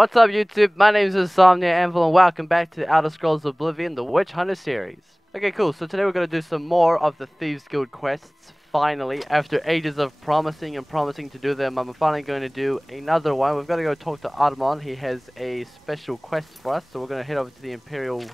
What's up YouTube? My name is Insomnia Anvil and welcome back to Elder Scrolls of Oblivion, the Witch Hunter series. Okay, cool. So today we're going to do some more of the Thieves Guild quests. Finally, after ages of promising and promising to do them, I'm finally going to do another one. We've got to go talk to Armand. He has a special quest for us, so we're going to head over to the Imperial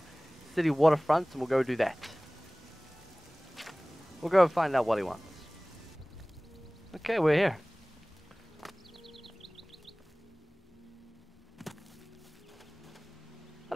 City waterfronts and we'll go do that. We'll go find out what he wants. Okay, we're here.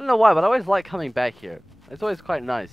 Don't know why, but I always like coming back here. It's always quite nice.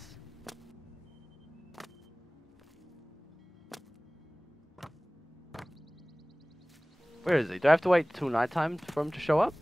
Where is he? Do I have to wait till nighttime for him to show up?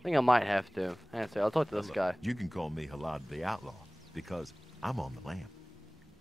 I think I might have to. Answer. I'll talk to this Look, guy. You can call me Halad the Outlaw because I'm on the lam.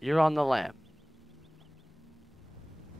You're on the lamp.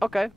Okay.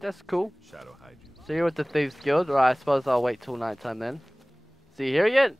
That's cool. Shadow hide you. So you're with the Thieves Guild, or I suppose I'll wait till nighttime then. Is he here yet?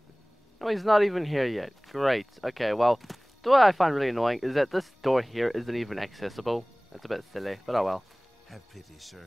No, he's not even here yet. Great. Okay, well, the what I find really annoying is that this door here isn't even accessible. That's a bit silly, but oh well. Have pity, sir.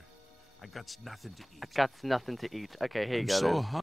I got nothing to eat. I got nothing to eat. Okay, here you I'm go so then.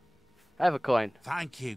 I have a coin. Thank you,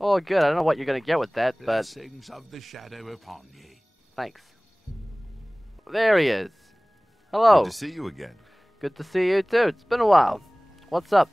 Oh, good. I don't know what you're going to get with that, but blessings of the shadow upon ye. thanks. There he is. Hello. Good to see you again. Good to see you too. It's been a while. What's up?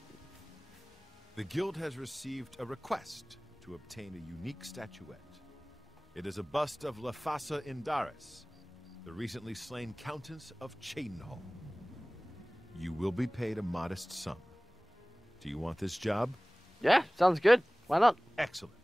The guild has received a request to obtain a unique statuette. It is a bust of Lathasa Indarys, the recently slain Countess of Cheydinhal. You will be paid a modest sum. Do you want this job? Yeah, sounds good. Why not? Excellent.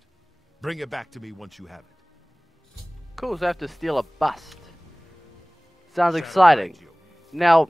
Bring it back to me once you have it. Cool, so I have to steal a bust. Sounds exciting. Now,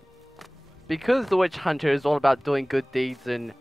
because the Witch Hunter is all about doing good deeds and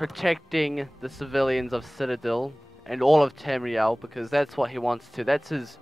protecting the civilians of Cyrodiil and all of Tamriel, because that's what he wants to. That's his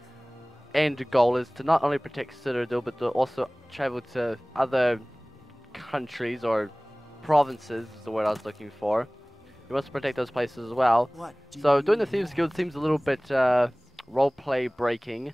end goal is to not only protect Cyrodiil, but to also travel to other countries or provinces is the word I was looking for. He wants to protect those places as well. Do So doing the Thieves Guild seems a little bit uh, roleplay breaking.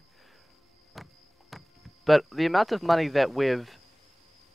But the amount of money that we've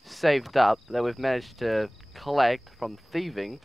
saved up, that we've managed to collect from thieving,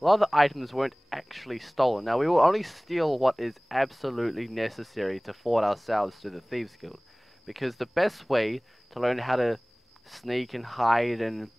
a lot of the items weren't actually stolen. Now we will only steal what is absolutely necessary to forward ourselves to the Thieves Guild. Because the best way to learn how to sneak and hide and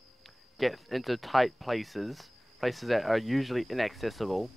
get into tight places, places that are usually inaccessible,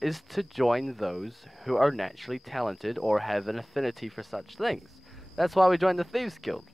is to join those who are naturally talented or have an affinity for such things. That's why we joined the Thieves Guild.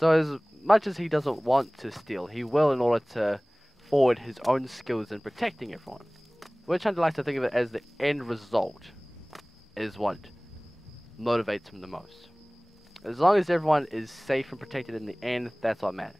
So as much as he doesn't want to steal, he will in order to forward his own skills in protecting everyone. Witch Hunter likes to think of it as the end result is what motivates him the most. As long as everyone is safe and protected in the end, that's what matters.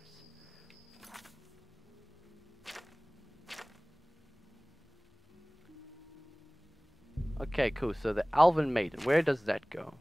Okay, cool. So the Alvin Maiden, where does that go?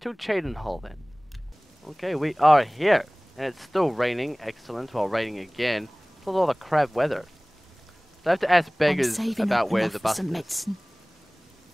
To Cheydinhal then. Okay, we are here. And it's still raining. Excellent. Well, raining again. It's a lot of crap weather. So I have to ask beggars about where the bus is.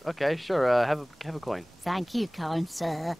Okay, sure. Uh, have a have a coin. Thank you, kind sir.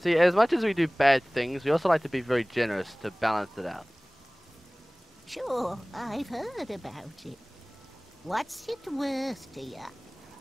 See, as much as we do bad things, we also like to be very generous to balance it out. Sure, I've heard about it. What's it worth to ya?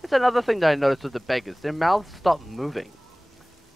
It's another thing that I noticed with the beggars. Their mouths stop moving.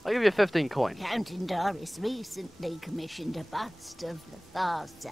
I'll give you 15 coins. Count Doris recently commissioned a bust of Lathasa.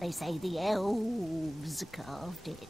They say the elves carved it.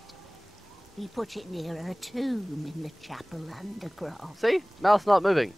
He put it near her tomb in the chapel underground. See? Mouth's not moving.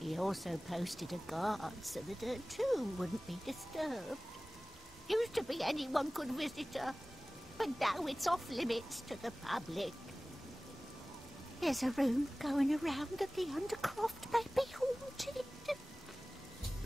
He also posted a guard so that her tomb wouldn't be disturbed. Used to be anyone could visit her, but now it's off limits to the public. There's a room going around that the Undercroft may be haunted.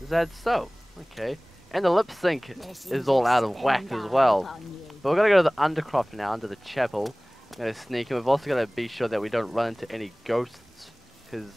Is that so? Okay. And the lip sync is all out of whack as well. But we're gonna go to the Undercroft now, under the chapel. Gonna sneak, and we've also gotta be sure that we don't run into any ghosts, because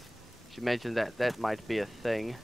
she mentioned that that might be a thing.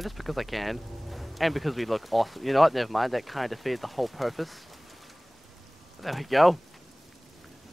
Just because I can, and because we look awesome. You know what? Never mind. That kind of defeated the whole purpose. There we go.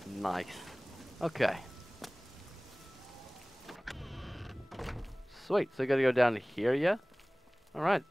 Nice. Okay. Sweet. So we gotta go down here, yeah? Alright.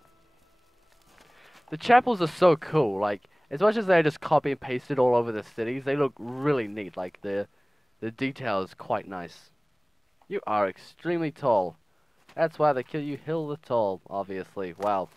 The chapels are so cool. Like, as much as they're just copy and pasted all over the cities, they look really neat. Like the the detail is quite nice. You are extremely tall. That's why they kill you Hill the Tall, obviously. Wow.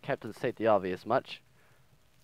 Captain state the obvious much.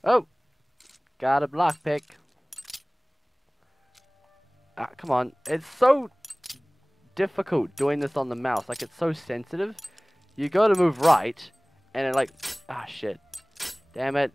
Oh! Got a lockpick. Ah, come on. It's so difficult doing this on the mouse. Like, it's so sensitive. You go to move right, and it like... Ah, shit. Damn it.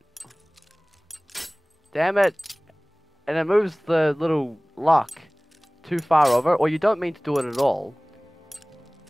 Damn it. And it moves the little lock too far over, or you don't mean to do it at all.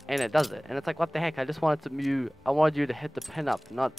And it does it. And it's like, what the heck? I just wanted to move... I wanted you to hit the pin up, not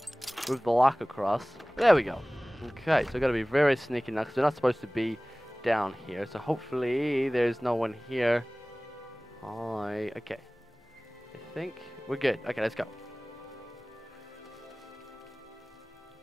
move the lock across. There we go. Okay, so we've gotta be very sneaky now, because we're not supposed to be down here. So hopefully there's no one here. Hi. Okay. I think we're good. Okay, let's go.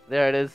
There it is.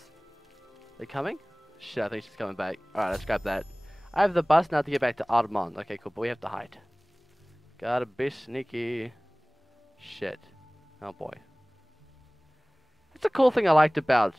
They're coming? Shit, I think she's coming back. Alright, let's grab that. I have the bus now to get back to Armand. Okay, cool, but we have to hide. Gotta be sneaky. Shit. Oh boy. It's a cool thing I liked about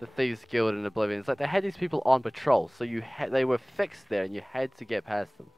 the Thieves Guild in Oblivion. It's like they had these people on patrol, so you they were fixed there and you had to get past them.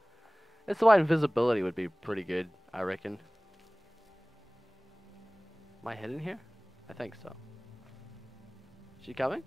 That's why invisibility would be pretty good, I reckon. Am I hidden here? I think so. She coming?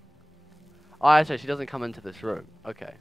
Oh, actually, she doesn't come into this room. Okay.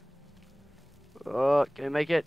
Oh, can we make it?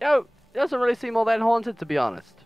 Yo, it doesn't really seem all that haunted, to be honest.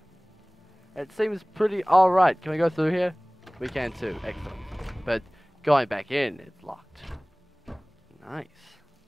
It seems pretty alright. Can we go through here? We can too. Excellent. But going back in, it's locked. Nice.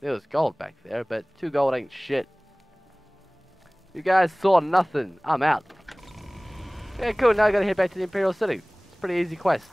There was gold back there, but two gold ain't shit. You guys saw nothing. I'm out. Yeah, cool. Now I gotta head back to the Imperial City. Pretty easy quest.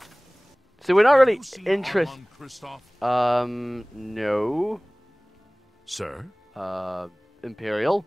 So we're not really interested. Um, no. Sir? Uh, Imperial.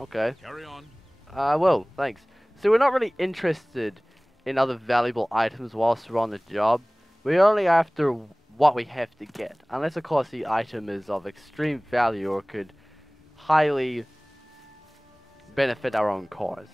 Okay. Carry on. I will, thanks. So we're not really interested in other valuable items whilst we're on the job. We're only after what we have to get. Unless, of course, the item is of extreme value or could highly benefit our own cause.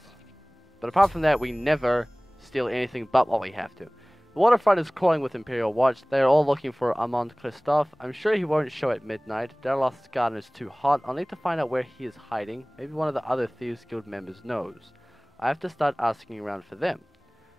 But apart from that, we never steal anything but what we have to. The waterfront is crawling with Imperial Watch. They're all looking for Armand Christophe. I'm sure he won't show at midnight. Dareloth's garden is too hot. I'll need to find out where he is hiding. Maybe one of the other Thieves Guild members knows. I have to start asking around for them.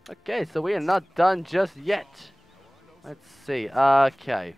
Okay, so we are not done just yet. Let's see. Okay.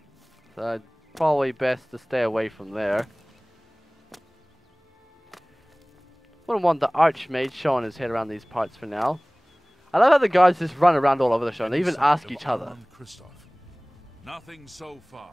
So probably best to stay away from there. Wouldn't want the Archmage showing his head around these parts for now. I love how the guys just run around all over the show and they even ask each other. Armand Christophe? Nothing so far.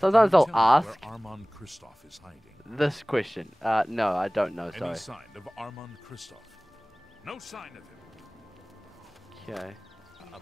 Sometimes Can you they'll ask Armand Christophe is hiding. this question. Uh, no, I don't know, Any sorry. sign of Armand Christophe? No sign of him. Okay.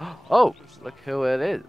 Oh, look who it is.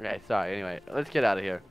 Okay, sorry, anyway, let's get out of here.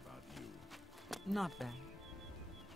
Not bad.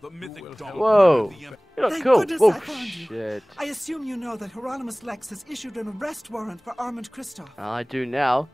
Whoa. the Em- You look Thank cool. goodness Whoa, I found you. shit. I assume you know that Hieronymus Lex has issued an arrest warrant for Armand Christophe. I do now.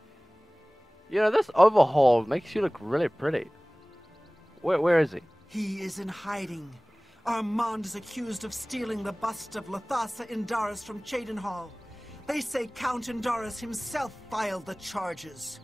You know, this overhaul makes you look really pretty. Where, where is he? He is in hiding. Armand is accused of stealing the bust of Lathasa Indarys from Cheydinhal. They say Count Indarys himself filed the charges.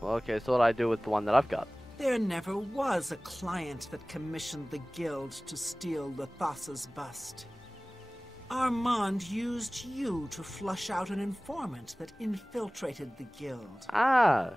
Well, okay, so what do I do with the one that I've got? There never was a client that commissioned the guild to steal Lathasa's bust. Armand used you to flush out an informant that infiltrated the guild. Ah.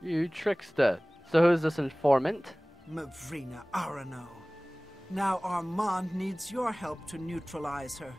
You trickster. So who's this informant? Myvryna Arano. Now Armand needs your help to neutralize her.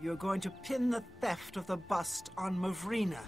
You're going to pin the theft of the bust on Myvryna.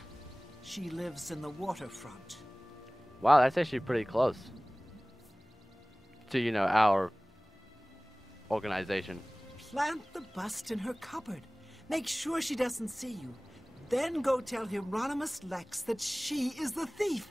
She lives in the waterfront. Wow, that's actually pretty close. To, you know, our organization. Plant the bust in her cupboard. Make sure she doesn't see you. Then go tell Hieronymus Lex that she is the thief.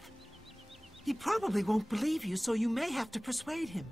He probably won't believe you, so you may have to persuade him.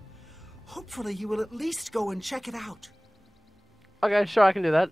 Hopefully, you will at least go and check it out. Okay, sure, I can do that.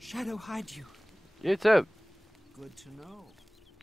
Shadow hide you. You too. Good to know.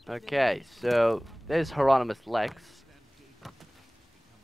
Okay, so there's Hieronymus Lex.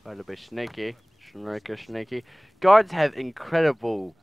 To be sneaky. Sneaky, sneaky. Guards have incredible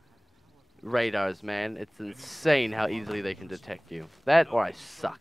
radars, man. It's insane how easily they can detect you. That or I suck.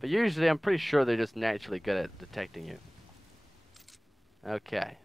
But usually I'm pretty sure they're just naturally good at detecting you. Okay.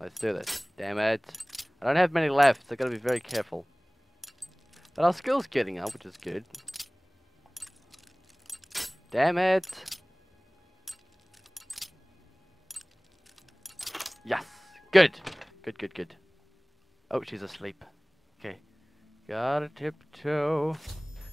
Let's do this. Damn it. I don't have many left, so I gotta be very careful. But our skill's getting up, which is good. Damn it. Yes. Good. Good, good, good. Oh, she's asleep. Okay. Gotta tiptoe.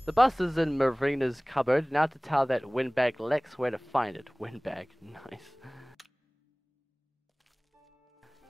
The bus is in Myvryna's cupboard. Now to tell that windbag Lex where to find it. Windbag. Nice.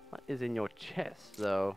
What is in your chest, though?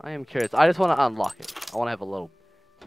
I am curious. I just want to unlock it. I want to have a little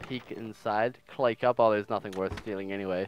peek inside. Clay up. Oh, there's nothing worth stealing anyway.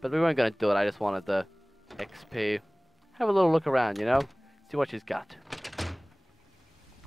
But we weren't going to do it. I just wanted the XP. Have a little look around, you know? See what she's got.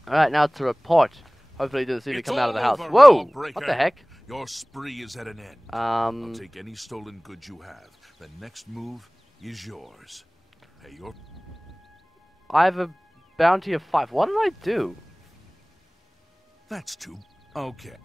Alright, now to report. Hopefully he didn't see me come out of the house. Whoa! What the heck? Your spree is at an end. Um, I'll take any stolen goods you have. The next move is yours. Hey, your I have a bounty of five. What did I do? That's too okay.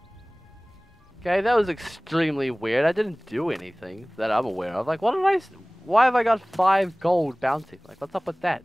Okay, that was extremely weird. I didn't do anything that I'm aware of. Like, what did I... Why have I got five gold bounty? Like, what's up with that?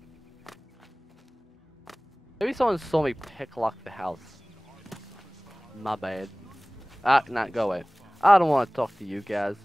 Maybe someone saw me pick lock the house. My bad. Ah, nah, go away. I don't want to talk to you guys.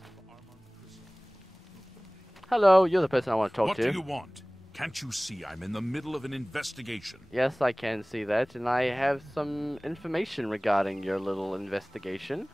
Hello, you're the person I want to talk to. what do you want? Can't you see I'm in the middle of an investigation? Yes, I can see that, and I have some information regarding your little investigation.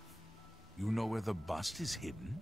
You know where the bust is hidden?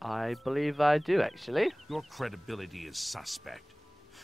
I believe I do, actually. Your credibility is suspect.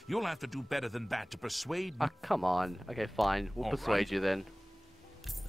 You'll have to do better than that to persuade me. Ah, come on. Okay, fine. We'll All persuade right. you then.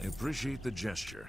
I appreciate the gesture.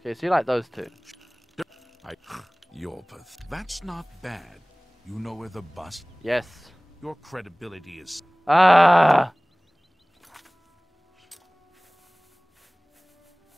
Okay, so you like those two. I. You're path. That's not bad. You know where the bust. Yes. Your credibility is. Ah!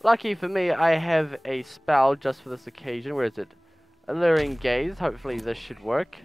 Lucky for me, I have a spell just for this occasion. Where is it? Alluring Gaze. Hopefully this should work.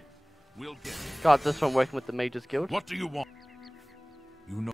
We'll get. Got this from working with the Mages Guild. What do you want? You know.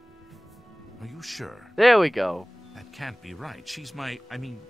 Are you sure? There we go. That can't be right. She's my. I mean,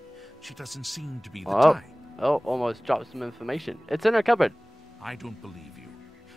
she doesn't seem to be the Oh. type. Oh, almost dropped some information. It's in her cupboard. I don't believe you.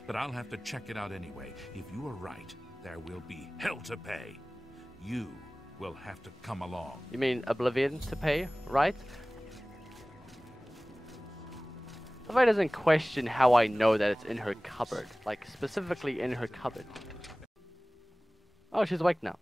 But I'll have to check it out anyway. If you are right, there will be hell to pay. You will have to come along. You mean Oblivion to pay, right? Somebody doesn't question how I know that it's in her cupboard. Like, specifically in her cupboard. Oh, she's awake now.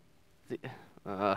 See- Uh,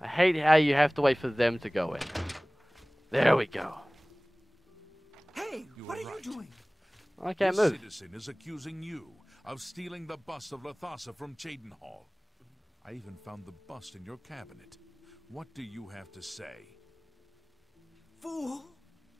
I hate how you have to wait for them to go in. There we go. Hey, You what were are right. you doing? I can't this move. citizen is accusing you of stealing the bust of Lathasa from Cheydinhal. I even found the bust in your cabinet. What do you have to say? Fool!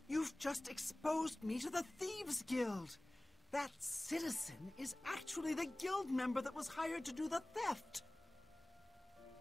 You've just exposed me to the Thieves Guild. That citizen is actually the guild member that was hired to do the theft.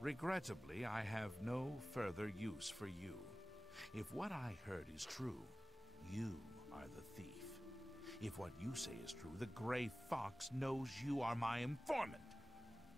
Regrettably, I have no further use for you. If what I heard is true, you are the thief. If what you say is true, the Grey Fox knows you are my informant.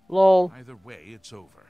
Lol. Either way, it's over.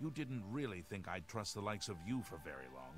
You didn't really think I'd trust the likes of you for very long.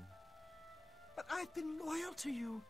But I've been loyal to you.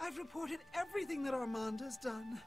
I've reported everything that Armand has done.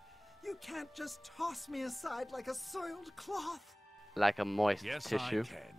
You can't just toss me aside like a soiled cloth. Like a moist Yes, tissue. I can.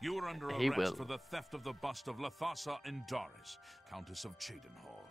You are under He arrest will. for the theft of the bust of Lathasa Indarys, Countess of Cheydinhal.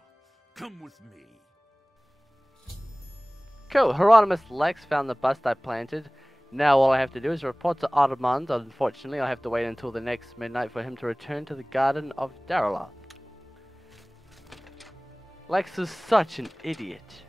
Come with me. Cool. Hieronymus Lex found the bust I planted. Now all I have to do is report to Armand. Unfortunately, I'll have to wait until the next midnight for him to return to the Garden of Dareloth. Lex is such an idiot.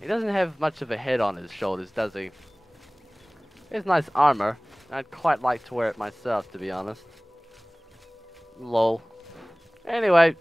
He doesn't have much of a head on his shoulders, does he? He has nice armor. I'd quite like to wear it myself, to be honest. Lol. Anyway,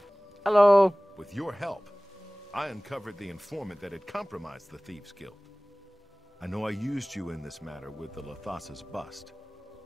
hello. With your help, I uncovered the informant that had compromised the Thieves Guild. I know I used you in this matter with the Lathasa's bust,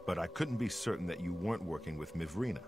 but I couldn't be certain that you weren't working with Myvryna.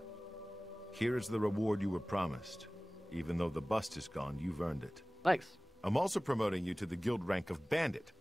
Here is the reward you were promised. Even though the bust is gone, you've earned it. Thanks. I'm also promoting you to the guild rank of Bandit,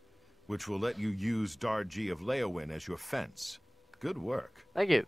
which will let you use Darji of Leyawiin as your fence. Good work. Thank you.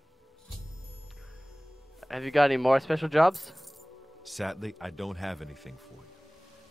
Have you got any more special jobs? Sadly, I don't have anything for you.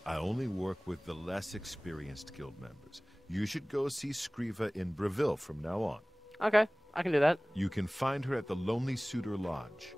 I only work with the less experienced guild members. You should go see S'Krivva in Bravil from now on. Okay, I can do that. You can find her at the Lonely Suitor Lodge.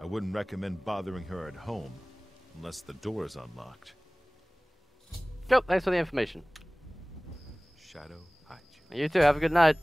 I wouldn't recommend bothering her at home, unless the door is unlocked. Cool, thanks for the information. Shadow hide you. You too, have a good night.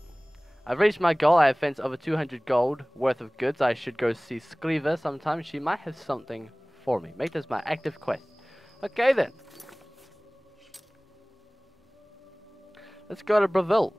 I've reached my goal. I have fenced over 200 gold worth of goods. I should go see S'Krivva sometime. She might have something for me. Make this my active quest. Okay then. Let's go to Bravil.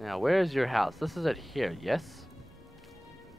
Now, where is your house? This is it here, yes?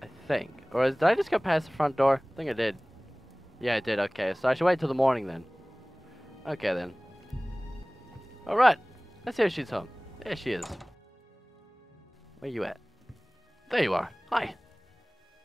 I think. Or is, did I just go past the front door? I think I did. Yeah, I did. Okay, so I should wait till the morning then. Okay then. Alright. Let's see if she's home. There she is. Where you at? There you are. Hi.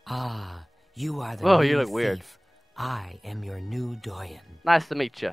Ah, you are the Whoa, you look weird. thief. I am your new doyen. Nice to meet you.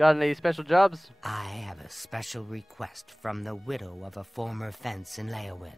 Got any special jobs? I have a special request from the widow of a former fence in Leyawiin.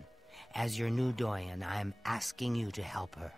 As your new doyen, I am asking you to help her.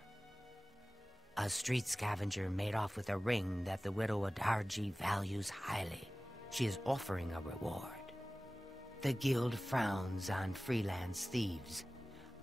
A street scavenger made off with a ring that the widow Ahdarji values highly. She is offering a reward. The guild frowns on freelance thieves.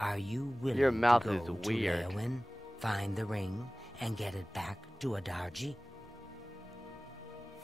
Are you willing Your mouth to go is to. Leyawiin, find the ring, and get it back to Ahdarji?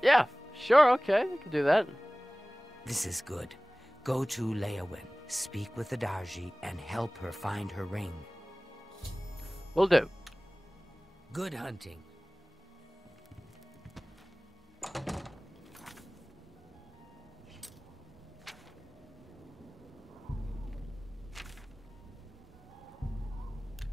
Yeah, sure, okay, I can do that. This is good. Go to Leyawiin, speak with Ahdarji, and help her find her ring. Will do. Good hunting.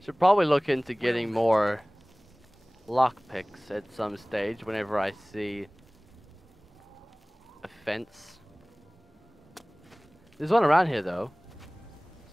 Should probably look into getting more lockpicks at some stage whenever I see fence. There's one around here though.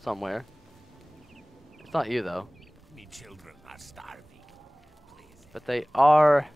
Somewhere. It's not you though. Me children are starving. Please. But they are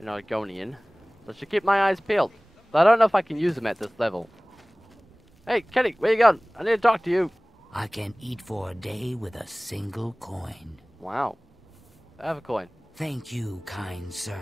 an Argonian. So I should keep my eyes peeled. But I don't know if I can use them at this level. Hey, Kenny, where you going? I need to talk to you. I can eat for a day with a single coin. Wow. I have a coin. Thank you, kind sir.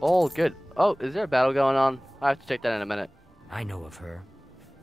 All good. Oh, is there a battle going on? I have to check that in a minute. I know of her.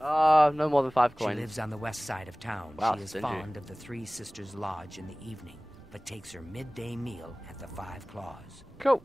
Uh, no more than five coins. She lives on the west side of town. Wow, she is stingy. fond of the Three Sisters Lodge in the evening, but takes her midday meal at the Five Claws. Cool.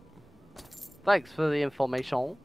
Thanks for the information.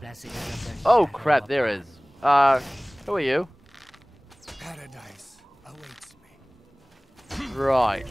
Blessings of the Oh crap, there is. upon- Uh, who are you? Paradise awaits me. Right.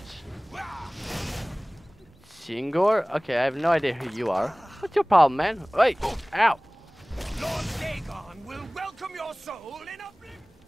Chingor? Okay, I have no idea who you are. What's your problem, man? Wait! Ow! Lord Dagon will welcome your soul in.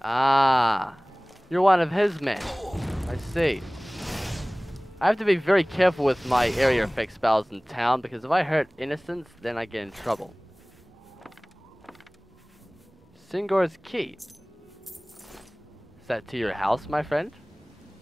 Ah, you're one of his men. I see. I have to be very careful with my area effect spells in town because if I hurt innocents, then I get in trouble. Singor's key. Is that to your house, my friend?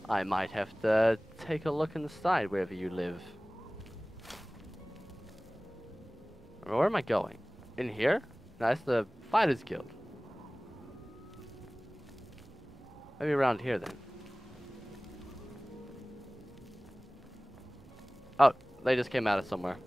I might have to take a look inside wherever you live. Where am I going? In here? No, that's the Fighters Guild. Maybe around here then. Oh, they just came out of somewhere.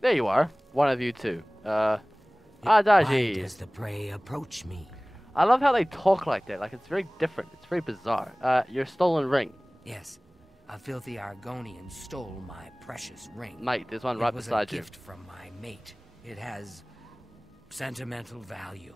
There you are. One of you two. Uh, Why Ahdarji. does the prey approach me? I love how they talk like that. Like it's very different. It's very bizarre. Uh, your stolen ring, Yes, a filthy Argonian stole my precious ring. mate. There's one right it right was beside a you. gift from my mate. It has sentimental value.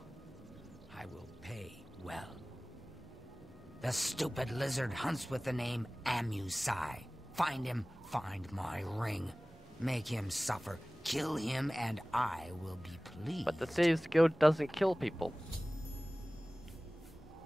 I will pay well. The stupid lizard hunts with the name Amusei. Find him, find my ring. Make him suffer. Kill him, and I will be pleased. But the Thieves Guild doesn't kill people.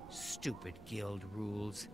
Stupid guild rules.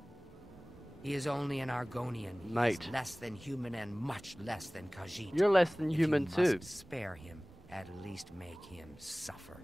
He is only an Argonian. He is Mate. less than human and much less than Khajiit. You're less than If human you too. Must spare him. At least make him suffer.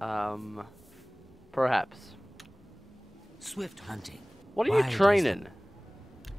Um, perhaps. Swift hunting. What are Why you training?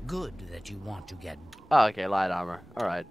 Good that you want to get Oh, okay, light armor. Alright.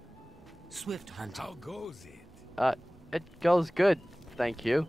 swift hunting. How goes it? Uh, it goes good. Thank you.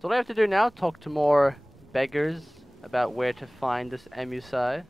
So what I have to do now, talk to more beggars about where to find this Amusei.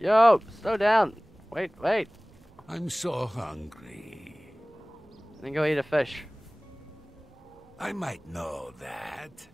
Yo, slow down. Wait, wait. I'm so hungry. Then go eat a fish. I might know that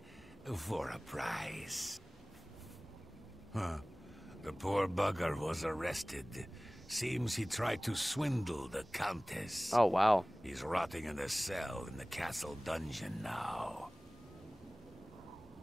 for a price. Huh. The poor bugger was arrested. Seems he tried to swindle the Countess. Oh, wow. He's rotting in a cell in the castle dungeon now.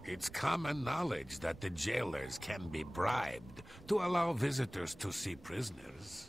It's common knowledge that the jailers can be bribed to allow visitors to see prisoners.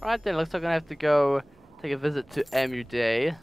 Alright then, looks like I'm gonna have to go take a visit to Amusei.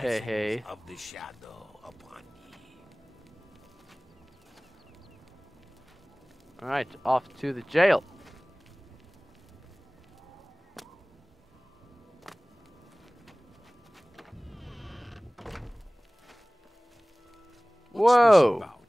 Hey, hey. of the shadow upon ye. Alright, off to the jail. Whoa! about?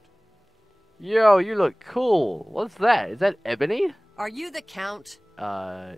Yo, you look cool. What's that? Is that ebony? Are you the Count? Uh,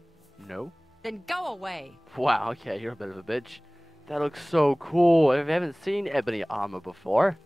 no. Then go away. Wow, okay, you're a bit of a bitch. That looks so cool. I haven't seen ebony armor before.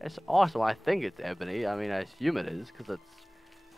That's awesome. I think it's ebony. I mean, I assume it is, because it's,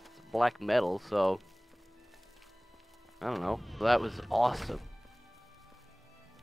it's black metal, so... I don't know. That was awesome.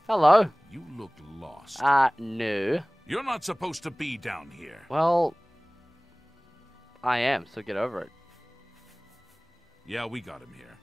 Hello. You look lost. Uh, no. You're not supposed to be down here. Well, I am, so get over it. Yeah, we got him here.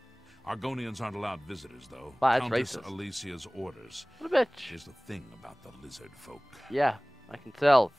Argonians aren't allowed visitors, though. Wow, that's Countess racist. Alessia's orders. What a bitch. Here's the thing about the lizard folk. Yeah, I can tell.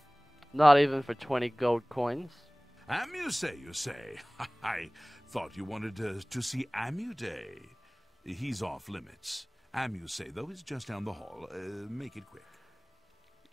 Not even for 20 gold coins. Amuse, you say? I thought you wanted to, to see Amude. He's off limits. Amuse, though, is just down the hall. Uh, make it quick.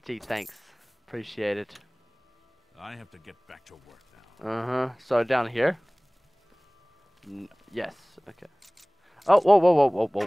Gee, thanks. Appreciate it. I have to get back to work now. Uh-huh. So down here? N yes. Okay. Oh, whoa, whoa, whoa, whoa, whoa.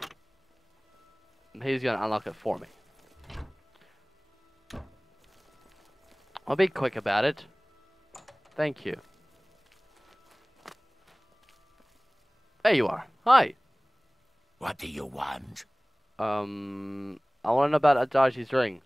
He's gonna unlock it for me. I'll be quick about it. Thank you. There you are. Hi. What do you want? Um, I want to know about Ahdarji's ring.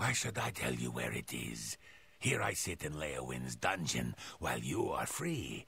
Why should I tell you where it is? Here I sit in Leyawiin's dungeon while you are free.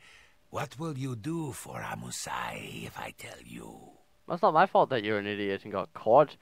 What will you do for Amusei if I tell you? Well, it's not my fault that you're an idiot and got caught.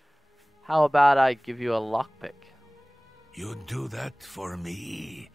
How about I give you a lockpick? You'd do that for me?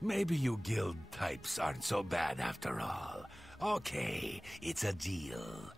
Maybe you guild types aren't so bad after all. Okay, it's a deal.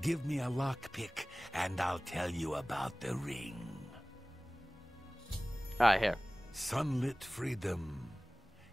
Give me a lockpick, and I'll tell you about the ring. Alright, here. Sunlit freedom.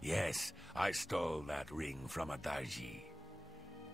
Yes, I stole that ring from a Ahdarji.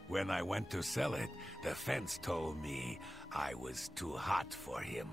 When I went to sell it, the fence told me I was too hot for him.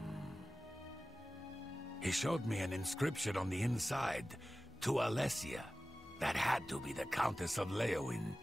He showed me an inscription on the inside to Alessia. That had to be the Countess of Leyawiin.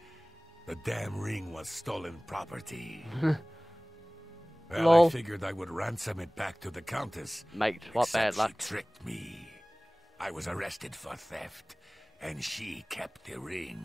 The damn ring was stolen property. well, Lol. I figured I would ransom it back to the Countess. Mate, what Except bad luck. She tricked me. I was arrested for theft, and she kept the ring.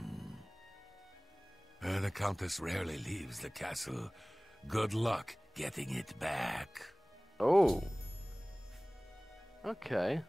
Uh, the Countess rarely leaves the castle. Good luck getting it back. Oh. Okay.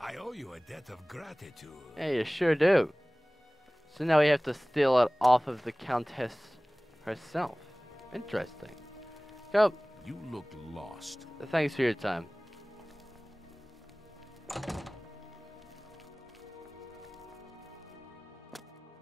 I owe you a debt of gratitude. Yeah, you sure do. So now we have to steal it off of the Countess herself. Interesting. Go. You look lost. Thanks for your time.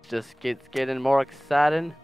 Just gets getting more exciting.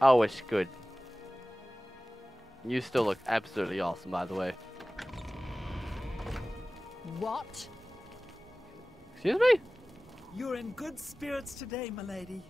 Oh, it's good. You still look absolutely awesome, by the way. What? Excuse me? You're in good spirits today, milady.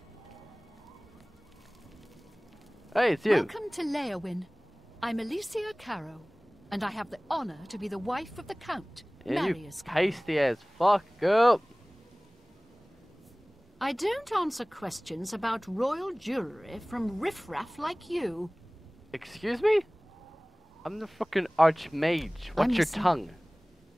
Hey, it's you. Welcome to Leyawiin. I'm Alessia Caro, and I have the honor to be the wife of the Count, Yeah, you Marius. pasty as fuck, girl. I don't answer questions about royal jewelry from riffraff like you. Excuse me? I'm the fucking archmage. Watch I'm your listening. tongue.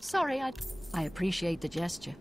Sorry, I... I appreciate the gesture.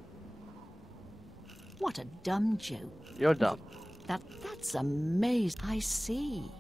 What a dumb joke. You're dumb. That that's amazing. I see.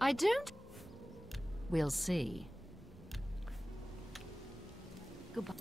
I don't. We'll see. Goodbye.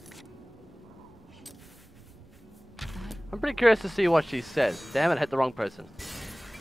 I'm pretty curious to see what she says. Damn it, hit the wrong person.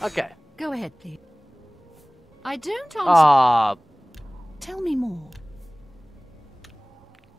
Okay. Go ahead, please. I don't answer. Ah, Tell me more.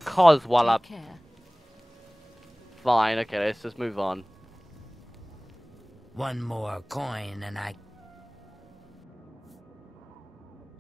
Cause Coswallop. Take care. Fine, okay, let's just move on. One more coin and I...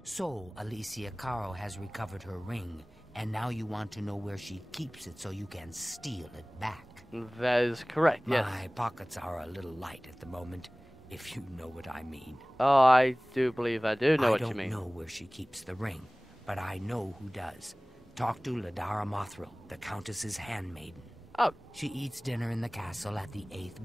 So, Alessia Caro has recovered her ring, and now you want to know where she keeps it so you can steal it back. That is correct, yes. My pockets are a little light at the moment, if you know what I mean. Oh, I do believe I do know I what don't know where she keeps the ring, but I know who does. Talk to Ladara Mothril, the Countess's handmaiden. Oh. She eats dinner in the castle at the eighth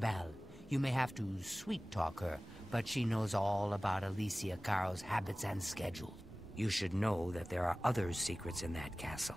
bell. You may have to sweet talk her, but she knows all about Alessia Caro's habits and schedule. You should know that there are other secrets in that castle.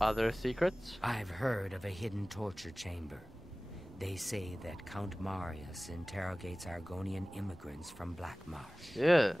Other secrets? I've heard of a hidden torture chamber. They say that Count Marius interrogates Argonian immigrants from Black Marsh. Yeah.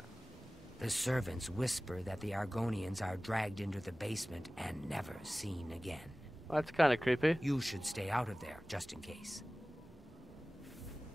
The servants whisper that the Argonians are dragged into the basement and never seen again. That's kind of creepy. You should stay out of there, just in case.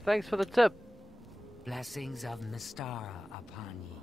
Thanks for the tip. Blessings of Mistara upon ye.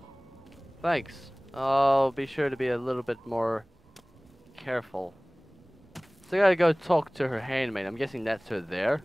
Thanks. I'll be sure to be a little bit more careful. So I gotta go talk to her handmaid. I'm guessing that's her there.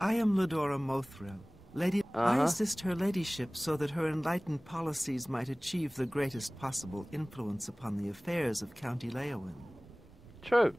I am Ladora Mothril. Lady, I Uh-huh. assist her ladyship so that her enlightened policies might achieve the greatest possible influence upon the affairs of County Leyawiin. True.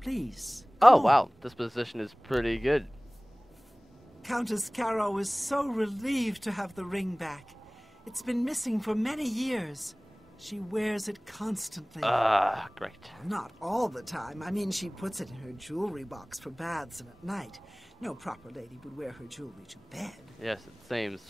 Please. Oh, on. wow. This position is pretty good. Countess Caro is so relieved to have the ring back. It's been missing for many years. She wears it constantly. Ah, great. Not all the time. I mean, she puts it in her jewelry box for baths and at night. No proper lady would wear her jewelry to bed. Yes, it seems.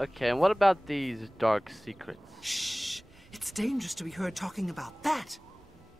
Okay, and what about these dark secrets? Shh! It's dangerous to be heard talking about that.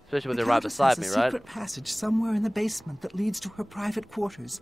Especially when The they're right beside me, a secret passage somewhere in the basement that leads to her private quarters.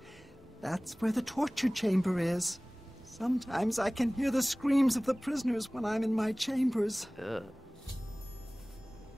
That's where the torture chamber is. Sometimes I can hear the screams of the prisoners when I'm in my chambers. Ugh.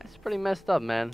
That's pretty messed up, man.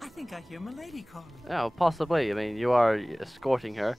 I think I hear Milady calling. Oh, possibly. I mean, you are escorting her.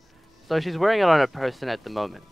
So she's wearing it on her person at the moment.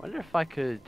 Wonder if I could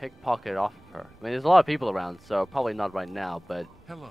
pickpocket it off of her. I mean, there's a lot of people around, so probably not right now, but Hello.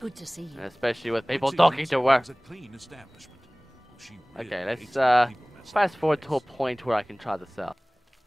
Good to see you. especially with people talking to her. a clean establishment. She really Okay, let's uh, when people mess fast forward to a point where I can try this out.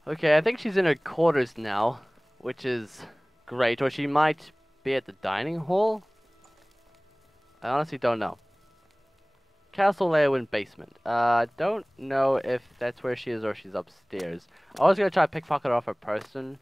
Okay, I think she's in her quarters now, which is great. Or she might be at the dining hall. I honestly don't know. Castle Leyawiin basement. Uh, I don't know if that's where she is or she's upstairs. I was gonna try to pickpocket off her person,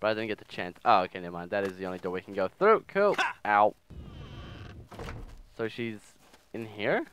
but I didn't get the chance. Oh, okay, never mind. That is the only door we can go through. Cool. Ow. So she's in here.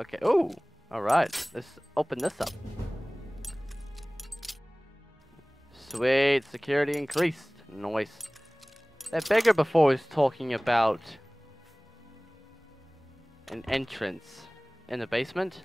Okay. Oh, all right. Let's open this up. Sweet. Security increased. Nice. That beggar before was talking about an entrance in the basement.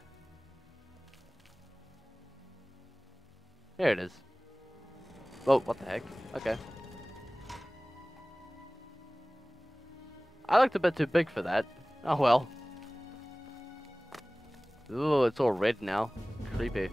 Here it is. Oh, what the heck? Okay. I looked a bit too big for that. Oh well. Ooh, it's all red now. Creepy.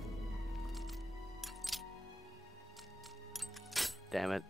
Damn it.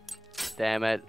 Damn it.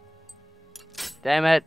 Damn it.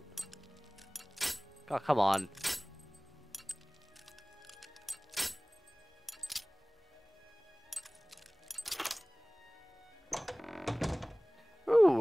Oh, come on.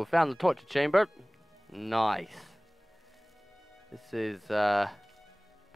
Found the torture chamber. Nice. This is, uh,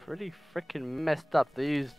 pretty freaking messed up. They used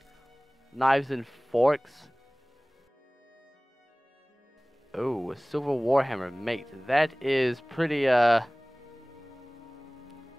knives and forks. Oh, a silver warhammer, mate. That is pretty, uh...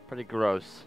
Pretty gross.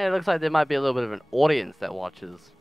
And it looks like there might be a little bit of an audience that watches.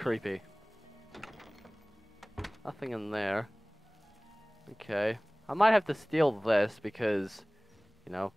Creepy. Nothing in there. Okay. I might have to steal this because, you know,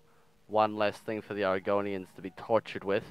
one less thing for the Argonians to be tortured with.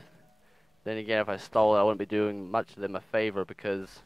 Then again, if I stole it, I wouldn't be doing much of them a favor because,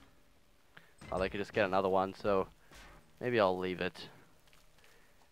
well, they could just get another one, so maybe I'll leave it.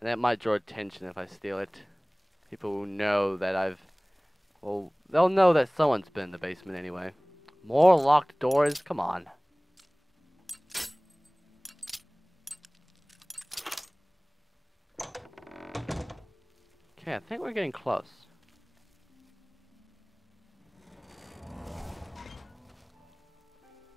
And that might draw attention if I steal it. People will know that I've well, they'll know that someone's been in the basement anyway. More locked doors? Come on. Okay, I think we're getting close.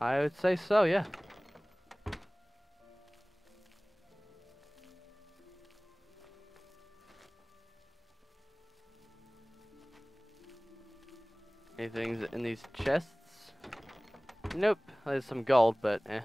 I would say so, yeah. Anything in these chests? Nope. There's some gold, but eh.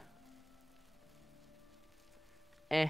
Eh.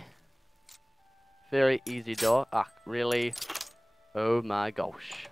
Very easy door. Ah, really? Oh my gosh.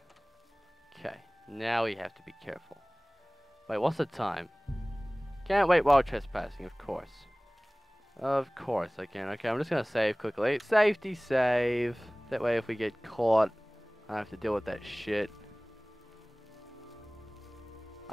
Okay. Now we have to be careful. Wait, what's the time? Can't wait while trespassing, of course. Of course I can. Okay, I'm just gonna save quickly. Safety save. That way if we get caught, I have to deal with that shit.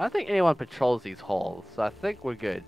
I don't think anyone patrols these halls, so I think we're good.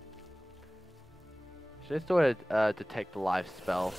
Should I still a uh, detect the life spell?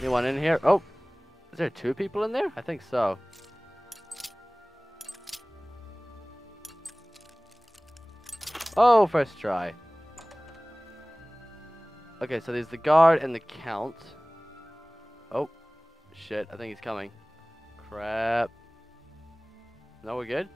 Anyone in here? Oh, is there two people in there? I think so. Oh, first try. Okay, so there's the guard and the count. Oh, shit, I think he's coming. Crap. No, we're good?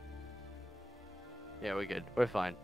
Yeah, we're good. We're fine.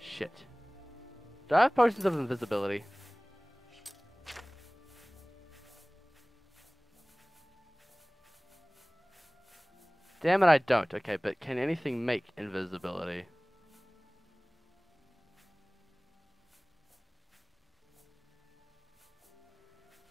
Shit. Do I have potions of invisibility? Damn it, I don't. Okay, but can anything make invisibility?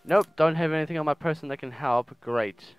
Nope, don't have anything on my person that can help. Great.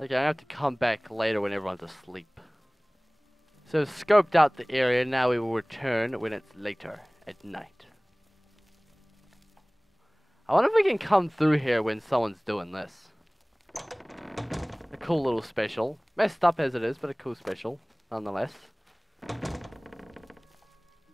Okay, I have to come back later when everyone's asleep. So scoped out the area, now we will return when it's later at night. I wonder if we can come through here when someone's doing this. A cool little special. Messed up as it is, but a cool special, nonetheless.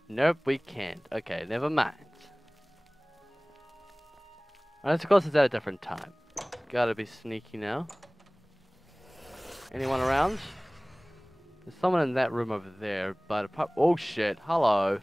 Nope, we can't. Okay, never mind. Unless, of course, it's at a different time. Gotta be sneaky now. Anyone around? There's someone in that room over there, but apart- Oh shit, hello.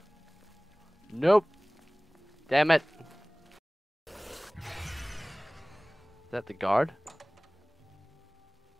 Nope. Damn it. Is that the guard?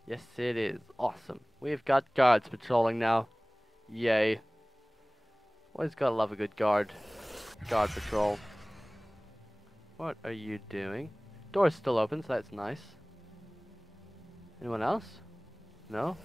Yes, it is. Awesome. We've got guards patrolling now. Yay. Always gotta love a good guard. Guard patrol. What are you doing? Door's still open, so that's nice. Anyone else? No?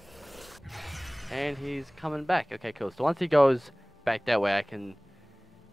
And he's coming back. Okay, cool. So once he goes back that way, I can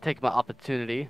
take my opportunity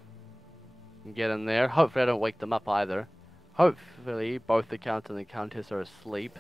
and get in there. Hopefully I don't wake them up either. Hopefully both the Count and the Countess are asleep.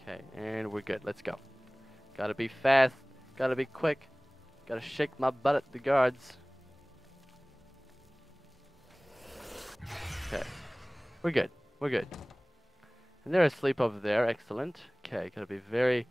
Okay, and we're good. Let's go. Gotta be fast. Gotta be quick. Gotta shake my butt at the guards. Okay. We're good. We're good. And they're asleep over there. Excellent. Okay, gotta be very,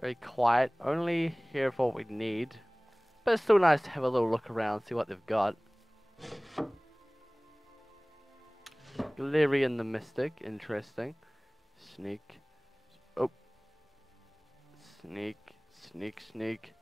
very quiet. Only here for what we need. But it's still nice to have a little look around, see what they've got. Galerion the Mystic. Interesting. Sneak. Oh. Sneak. Sneak, sneak.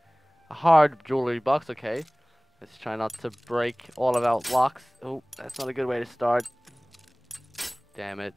A hard jewelry box. Okay. Let's try not to break all of our locks. Oh, that's not a good way to start. Damn it.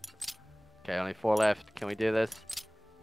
Okay, only four left. Can we do this?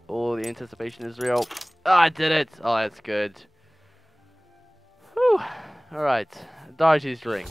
Oh, the anticipation is real. Oh, I did it! Oh, that's good. Whew. Alright. Ahdarji's ring.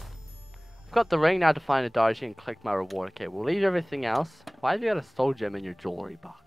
I've got the ring now to find Ahdarji and click my reward. Okay, we'll leave everything else. Why have you got a soul gem in your jewelry box?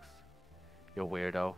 You weirdo.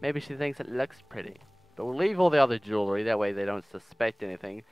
Maybe she thinks it looks pretty. But we'll leave all the other jewelry, that way they don't suspect anything.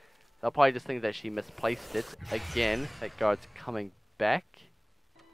They'll probably just think that she misplaced it again. That guard's coming back.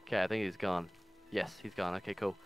Okay, I think he's gone. Yes, he's gone. Okay, cool.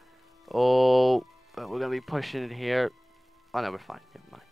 Oh, but we're gonna be pushing it here. Oh no, we're fine. Never mind.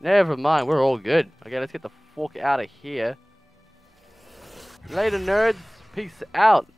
Never mind, we're all good. Okay, let's get the fuck out of here. Later, nerds. Peace out.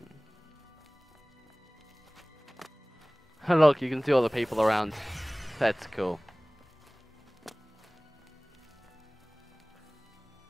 Look, you can see all the people around. That's cool.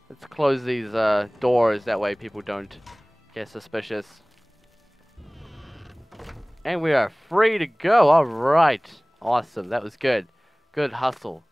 Let's close these uh, doors, that way people don't get suspicious. And we are free to go. Alright. Awesome. That was good. Good hustle.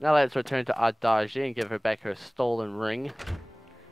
Now let's return to Ahdarji and give her back her stolen ring.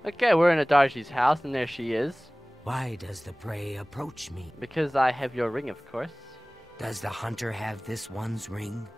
Okay, we're in Ahdarji's house, and there she is. Why does the prey approach me? Because I have your ring, of course. Does the hunter have this one's ring?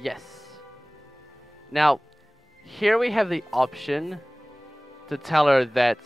Yes. Now, here we have the option to tell her that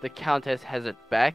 the Countess has it back,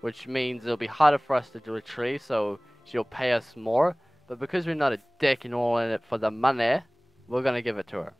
which means it'll be harder for us to retrieve, so she'll pay us more. But because we're not a dick and all in it for the money, we're gonna give it to her.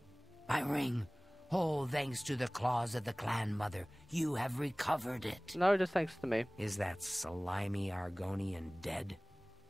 My ring. Oh, thanks to the claws of the clan mother, you have recovered it. No, just thanks to me. Is that slimy Argonian dead?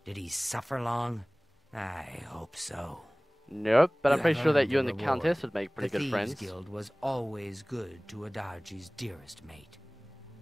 Did he suffer long? I hope so. Nope, but You I'm pretty sure that you and the reward. Countess would make pretty the good Thieves friends. Guild was always good to Ahdarji's dearest mate.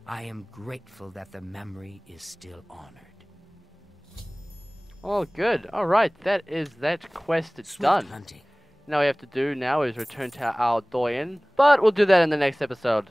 I am grateful that the memory is still honored. Oh, good. Alright, that is that quest Swift done. hunting. Now we have to do now is return to our Doyen. But we'll do that in the next episode.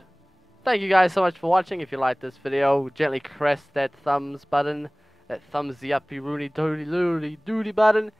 Thank you guys so much for watching. If you liked this video, gently press that thumbs button. That thumbsy uppy rooney doody loody doody button.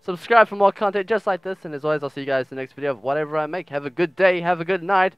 Subscribe for more content just like this. And as always, I'll see you guys in the next video of whatever I make. Have a good day. Have a good night.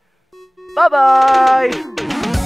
Bye bye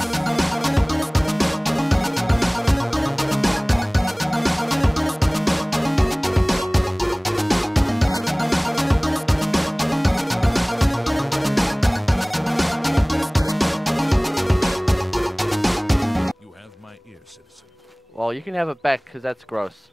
You can have it back because that's gross.